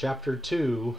Chapter 2,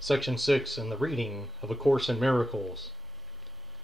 Section 6 in the reading of A Course in Miracles.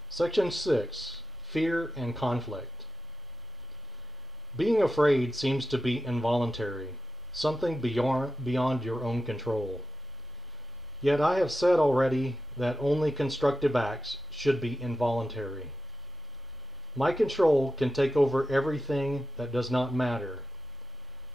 Section 6 Fear and Conflict. Being afraid seems to be involuntary, something beyond, beyond your own control. Yet I have said already that only constructive acts should be involuntary. My control can take over everything that does not matter,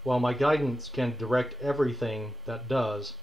while my guidance can direct everything that does,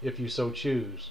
if you so choose.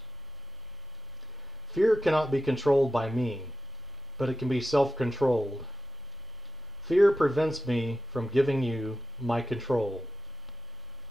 Fear cannot be controlled by me, but it can be self-controlled. Fear prevents me from giving you my control.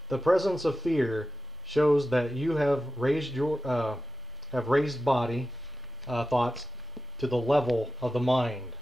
The presence of fear shows that you have raised your uh, have raised body uh, thoughts to the level of the mind.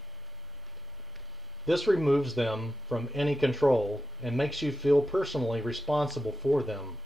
This removes them from any control and makes you feel personally responsible for them.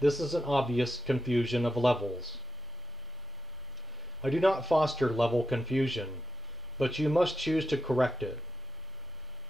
This is an obvious confusion of levels. I do not foster level confusion, but you must choose to correct it.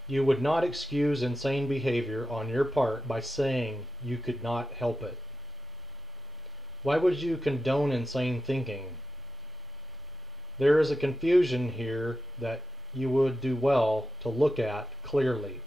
You would not excuse insane behavior on your part by saying you could not help it. Why would you condone insane thinking? There is a confusion here that you would do well to look at clearly.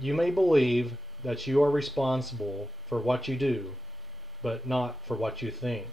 You may believe that you are responsible for what you do, but not for what you think.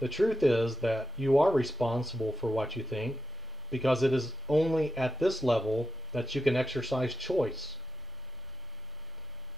The truth is that you are responsible for what you think because it is only at this level that you can exercise choice.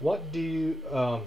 What do you um,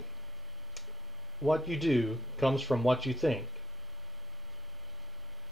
what you do comes from what you think.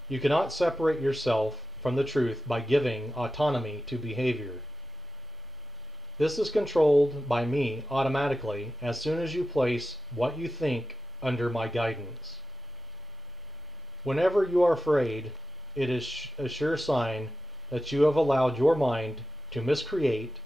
You cannot separate yourself from the truth by giving autonomy to behavior. This is controlled by me automatically as soon as you place what you think under my guidance. Whenever you are afraid, it is a sure sign that you have allowed your mind to miscreate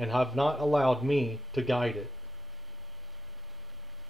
and have not allowed me to guide it.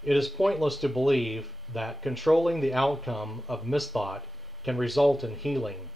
It is pointless to believe that controlling the outcome of misthought can result in healing.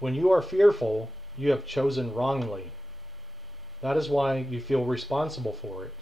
When you are fearful, you have chosen wrongly. That is why you feel responsible for it.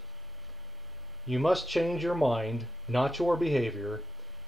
You must change your mind, not your behavior,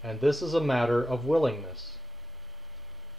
and this is a matter of willingness.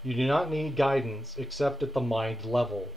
You do not need guidance except at the mind level.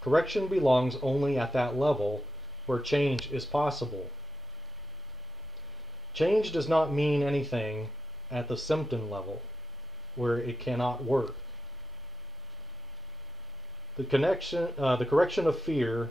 Correction belongs only at that level where change is possible. Change does not mean anything at the symptom level where it cannot work. The connection, uh, the correction of fear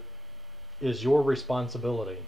is your responsibility.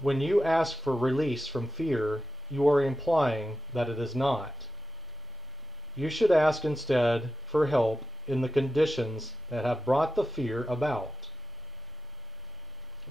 When you ask for release from fear, you are implying that it is not. You should ask instead for help in the conditions that have brought the fear about.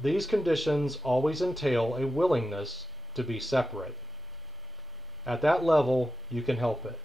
These conditions always entail a willingness to be separate. At that level, you can help it.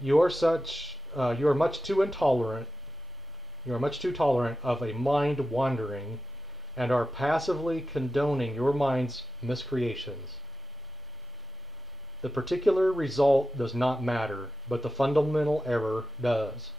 You are such, uh, you are much too intolerant, you are much too tolerant of a mind wandering and are passively condoning your mind's miscreations. The particular result does not matter, but the fundamental error does.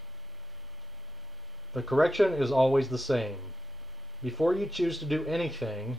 The correction is always the same. Before you choose to do anything,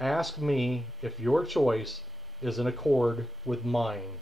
ask me if your choice is in accord with mine.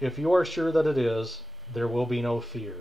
If you are sure that it is, there will be no fear.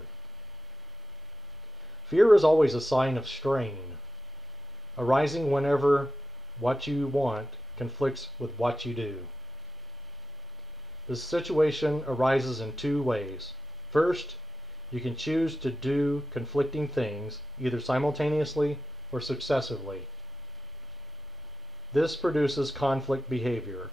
Fear is always a sign of strain, arising whenever what you want conflicts with what you do. The situation arises in two ways. First, you can choose to do conflicting things either simultaneously or successively. This produces conflict behavior,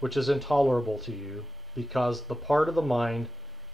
which is intolerable to you because the part of the mind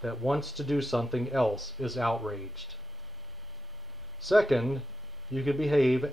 that wants to do something else is outraged. Second, you can behave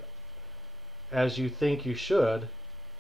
as you think you should,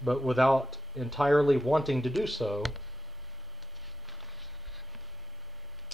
but without entirely wanting to do so.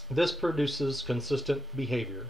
This produces consistent behavior,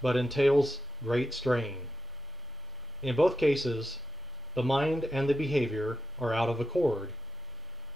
but entails great strain. In both cases, the mind and the behavior are out of accord,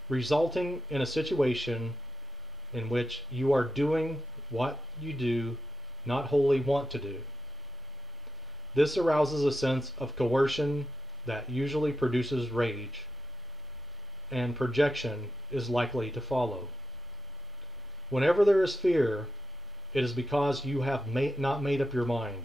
resulting in a situation in which you are doing what you do not wholly want to do. This arouses a sense of coercion that usually produces rage, and projection is likely to follow. Whenever there is fear, it is because you have made, not made up your mind.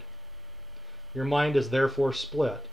Your mind is therefore split,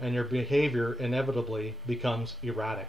and your behavior inevitably becomes erratic.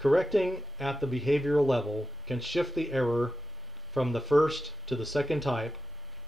Correcting at the behavioral level can shift the error from the first to the second type,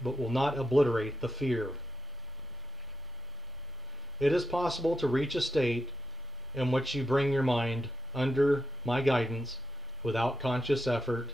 but will not obliterate the fear. It is possible to reach a state in which you bring your mind under my guidance without conscious effort,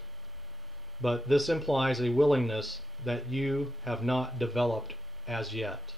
but this implies a willingness that you have not developed as yet.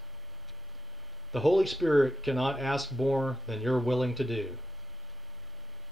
The Holy Spirit cannot ask more than you're willing to do.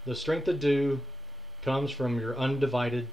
The strength to do comes from your undivided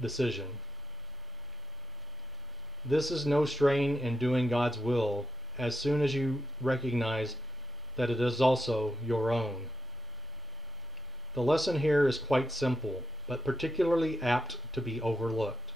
decision. This is no strain in doing God's will as soon as you recognize that it is also your own. The lesson here is quite simple, but particularly apt to be overlooked.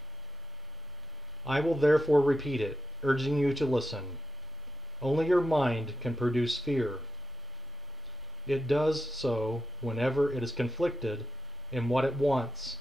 I will therefore repeat it, urging you to listen. Only your mind can produce fear. It does so whenever it is conflicted in what it wants,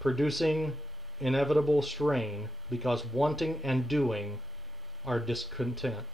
producing inevitable strain because wanting and doing are discontent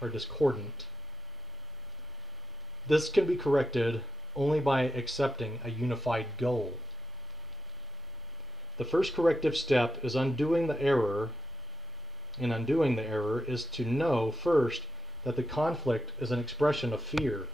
are discordant. This can be corrected only by accepting a unified goal. The first corrective step is undoing the error. In undoing the error is to know first that the conflict is an expression of fear.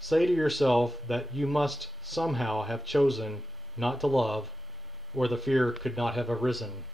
Say to yourself that you must somehow have chosen not to love, or the fear could not have arisen.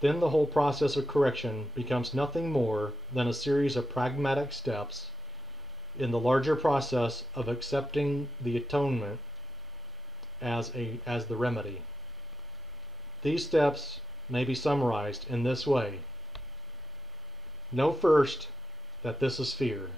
Then the whole process of correction becomes nothing more than a series of pragmatic steps in the larger process of accepting the atonement as, a, as the remedy. These steps may be summarized in this way. Know first that this is fear.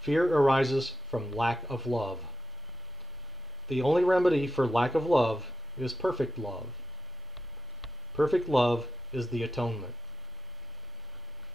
Fear arises from lack of love. The only remedy for lack of love is perfect love. Perfect love is the atonement.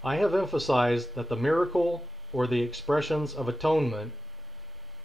I have emphasized that the miracle or the expressions of atonement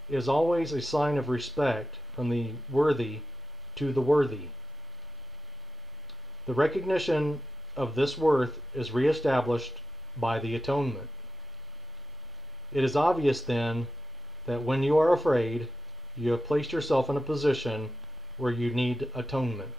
is always a sign of respect from the worthy to the worthy. The recognition of this worth is reestablished by the atonement. It is obvious then that when you are afraid, you have placed yourself in a position where you need atonement.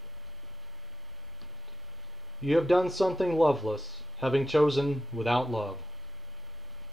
You have done something loveless, having chosen without love.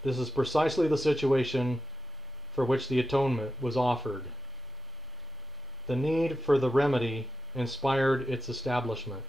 This is precisely the situation for which the atonement was offered. The need for the remedy inspired its establishment.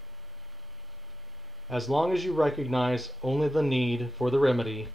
As long as you recognize only the need for the remedy,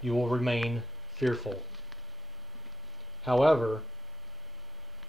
you will remain fearful. However,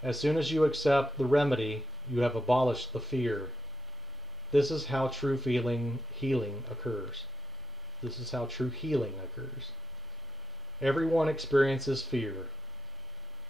as soon as you accept the remedy, you have abolished the fear. This is how true feeling healing occurs. This is how true healing occurs. Everyone experiences fear,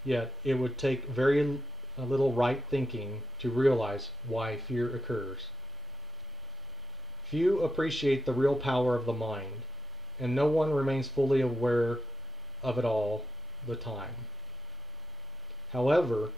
yet it would take very little right thinking to realize why fear occurs. Few appreciate the real power of the mind, and no one remains fully aware of it all the time. However,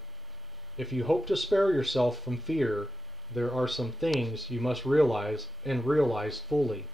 if you hope to spare yourself from fear, there are some things you must realize and realize fully.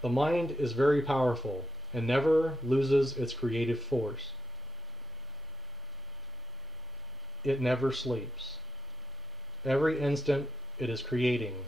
The mind is very powerful and never loses its creative force. It never sleeps. Every instant it is creating.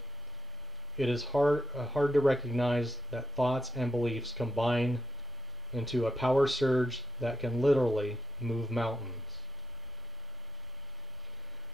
It is hard, uh, hard to recognize that thoughts and beliefs combine into a power surge that can literally move mountains.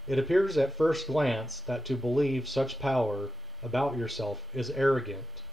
It appears at first glance that to believe such power about yourself is arrogant.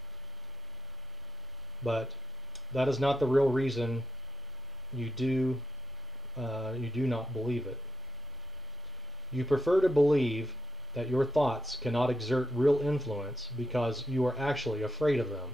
But that is not the real reason you do uh, you do not believe it. You prefer to believe that your thoughts cannot exert real influence because you are actually afraid of them.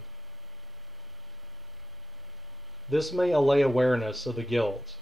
This may allay awareness of the guilt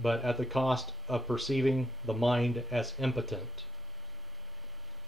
but at the cost of perceiving the mind as impotent.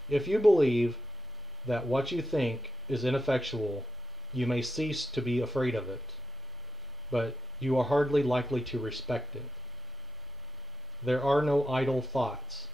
If you believe that what you think is ineffectual, you may cease to be afraid of it, but you are hardly likely to respect it. There are no idle thoughts.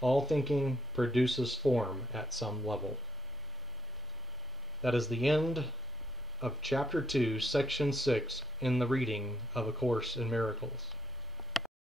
All thinking produces form at some level. That is the end of Chapter 2, Section 6 in the reading of A Course in Miracles.